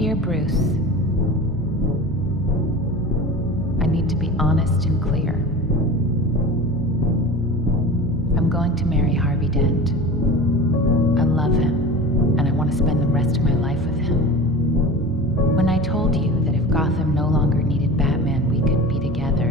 Dear Bruce, I need to be honest and clear. I'm going to marry Harvey Dent. I love him, and I want to spend the rest of my life with him. When I told you that if Gotham no longer needed Batman, we could be together,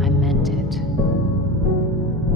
I meant it.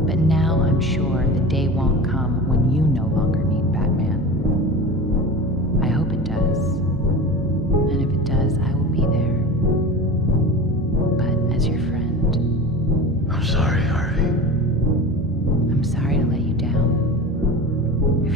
But now I'm sure the day won't come when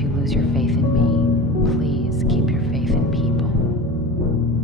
you lose your faith in me, please keep your faith in people.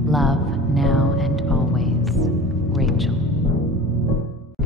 Love now and always, Rachel.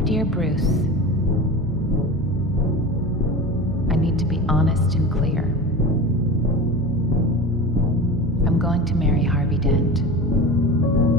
Dear Bruce, I need to be honest and clear. I'm going to marry Harvey Dent.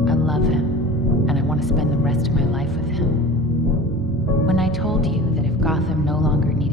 I love him, and I want to spend the rest of my life with him. When I told you that if Gotham no longer needed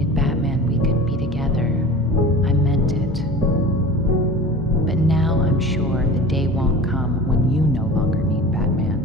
Sure the day won't come when you no longer need Batman.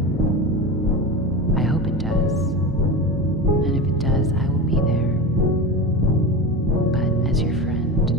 I hope it does. And if it does, I will be there. But as your friend.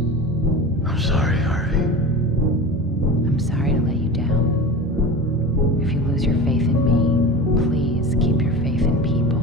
I'm sorry, Harvey. I'm sorry to let you down. If you lose your faith in me, please keep your faith in people.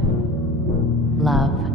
Love